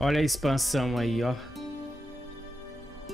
Olha a expansão aí, ó.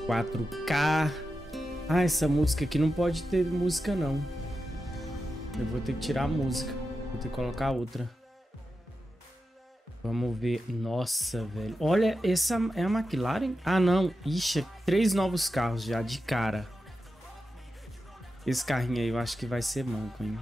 4K. Ah, essa música aqui não pode ter música, não. Eu vou ter que tirar a música. Vou ter que colocar outra. Vamos ver. Nossa, velho. Olha, essa é a McLaren? Ah, não. Ixi, três novos carros já, de cara. Esse carrinho aí eu acho que vai ser manco, hein?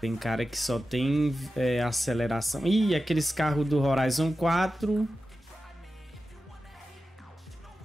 Tem cara que só tem é, aceleração. Ih, aqueles carros do Horizon 4.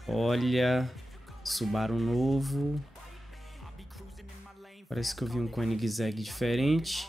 Olha. Subaru novo. Parece que eu vi um Koenigsegg diferente.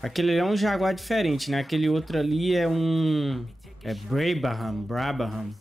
Aquele é um Jaguar diferente, né? Aquele outro ali é um... É Brabham, Brabham.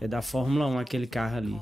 É da Fórmula 1 aquele carro ali.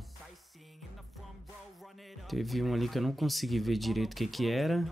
Teve um ali que eu não consegui ver direito o que que era.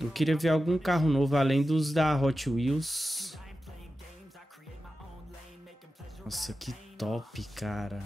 Eu queria ver algum carro novo além dos da Hot Wheels. Nossa, que top, cara.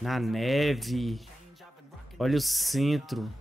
Na neve. Olha o centro.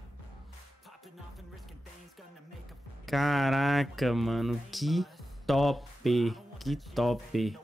Caraca, mano. Que top. Que top.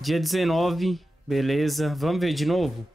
Dia 19. Beleza. Vamos ver de novo?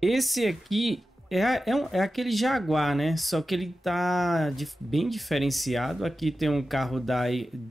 Esse aqui é, é, um, é, aquele Jaguar, né? Só que ele tá bem diferenciado. Aqui tem um carro da,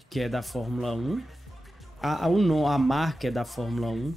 que é da Fórmula 1. A, a, a marca é da Fórmula 1.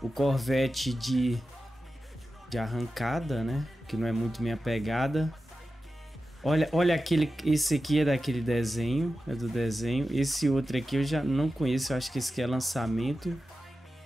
O Corvette de, de arrancada, né? Que não é muito minha pegada. Olha, olha aquele, esse aqui é daquele desenho, é do desenho. Esse outro aqui eu já não conheço, eu acho que esse aqui é lançamento.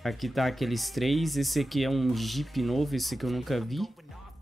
Aqui tá aqueles três. Esse aqui é um Jeep novo, esse que eu nunca vi.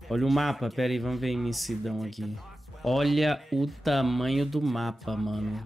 Olha o mapa, pera aí, vamos ver a imensidão aqui. Olha o tamanho do mapa, mano.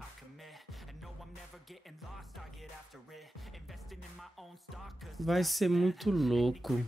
Vai ser muito louco.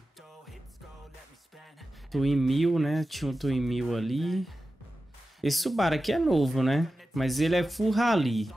Twin Mil, né? Tinha um Twin Mil ali. Esse Subaru aqui é novo, né? Mas ele é full rally.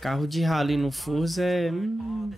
Carro de rally no Forza é... Hum...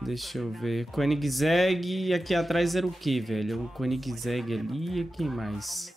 Deixa eu ver. Koenigsegg. E aqui atrás era o que, velho? O Koenigsegg ali e quem mais?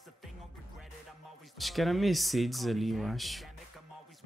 Acho que era Mercedes ali, eu acho.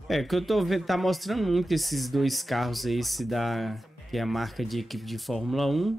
É, que eu tô vendo, tá mostrando muito esses dois carros aí, esse da... Que é marca de equipe de Fórmula 1.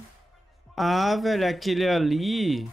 Ah, velho, aquele ali...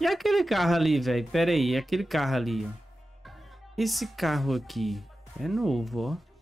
E aquele carro ali, velho? Pera aí, aquele carro ali, ó. Esse carro aqui é novo, ó.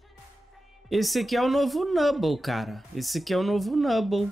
Esse aqui é o novo Nubble, cara. Esse aqui é o novo Nubble.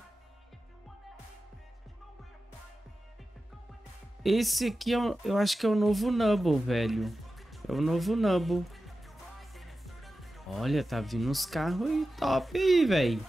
Esse aqui, é o, eu acho que é o novo Nubble, velho. É o novo Nubble. Olha, tá vindo uns carros aí top aí, velho.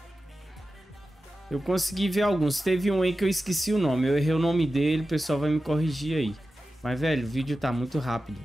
Eu consegui ver alguns. Teve um aí que eu esqueci o nome. Eu errei o nome dele, o pessoal vai me corrigir aí. Mas, velho, o vídeo tá muito rápido.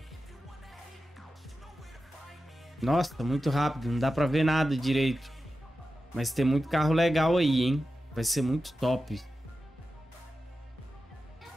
Nossa, muito rápido, não dá pra ver nada direito. Mas tem muito carro legal aí, hein? Vai ser muito top.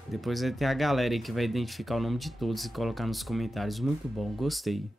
Depois vai ter a galera aí que vai identificar o nome de todos e colocar nos comentários. Muito bom, gostei.